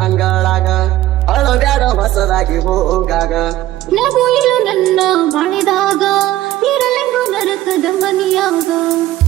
ಅಂಗಳಾಗ. ಅಳಬ್ಯಾಡ ಹೊಸದಾಗಿ ಹೋಗಾಗ. ನಗು ಇರು ನನ್ನ ಮಾಡಿದಾಗ ಇರಲೆಂಗು ನರಕದ ಮನಿಯಾಗ.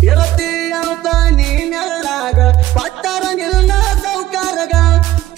ಇರತಿ ಅಂತ ನೀನೆಲ್ಲಾಗ ಪಟ್ಟರ ನಿಲ್ಲ ಸೌಕಾರಗ.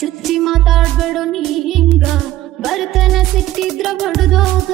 ಚುಚ್ಚಿ ಮಾತಾಡ್ಬೇಡು ನೀ ಹಿಂಗ ಬರ್ತನ ಸಿಕ್ಕಿದ್ರ ಬಡದೋಗ.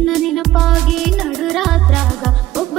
ನಿನ್ನ ನೆನಪಾಗಿ ನಡುರಾತ್ರಾಗ ಒಬ್ಬ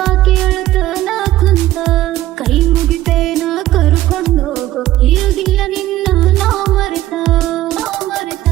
ನಾ ಕುಂತ ಕೈ ಮುಗಿತೇನ ಕರ್ಕೊಂಡೋಗು. ಇರುದಿಲ್ಲ ನಿನ್ನ ನಾ ಮರೆತ ಮರೆತ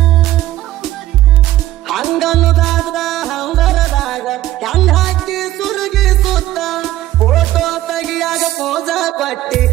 ಹಂಗನ್ನುದಾದ ಹಂಗರದಾಗ ಹೆಂಗ್ ಹಾಕಿ ಸುರುಗಿ ಸುತ್ತ, ಫೋಟೋ ತೆಗಿಯಾಗ ಪೋಜ ಕೊಟ್ಟಿ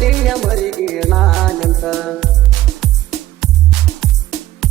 ನೋಡಿನ ಮರಿಗೆ ನಾನಂತ.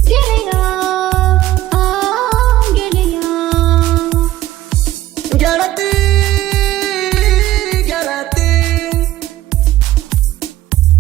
ಗೆಳೆಯ ಗೆಳೆಯ. ಗೆಳತಿ ಗೆಳತಿ.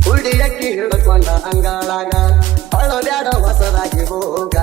ಹುಡಿಯಕ್ಕಿ ಹಿಡ್ಕೊಂಡ ಅಂಗಳಾಗ ಅಳಬ್ಯಾಡ ಹೊಸದಾಗಿ ಹೋಗಾಗ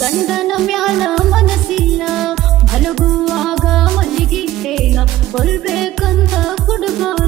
ಗಂಡನ ಮ್ಯಾಲ ಮಲಗುವಾಗ ಮಲಗಿದ್ದೇನ ಬರ್ಬೇಕಂತ ಕುಡುಗೋಲ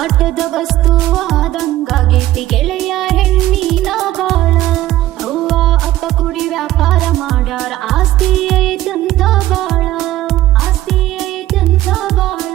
ಆಟದ ವಸ್ತು ಆದಂಗಾಗೈತಿ ಗೆಳೆಯ ಹೆಣ್ಣಿನ ಬಾಳ. ಅವ್ವ, ಅಪ್ಪ ಕುಡಿ ವ್ಯಾಪಾರ ಮಾಡ್ಯಾರ ಆಸ್ತಿ ಐತಂತ ಬಾಳ. ಆಸ್ತಿ ಐತಂತ ಬಾಳ.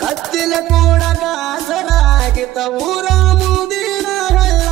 ಕತ್ತಿನ ಕೂಡ ಕಾಸರಾಗಿತ ಊರ ಮುದಿನ ಹಳ್ಳ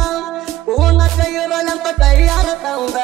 ಪೂರ್ಣ ಕೈರಲಂತ ಕೈಯಾರ ತಂದ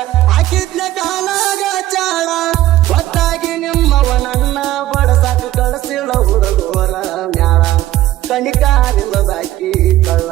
ಕಣಿಕಾರಿಲ್ಲದಾಕಿ ಕಳ್ಳ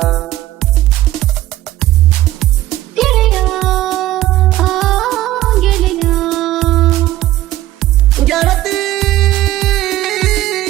ಗೆಳತಿ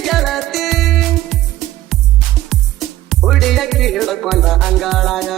ಗೆಳತಿ ಹುಡಿಯಕ್ಕಿ ಹಿಡ್ಕೊಂಡ ಅಂಗಳಾಗ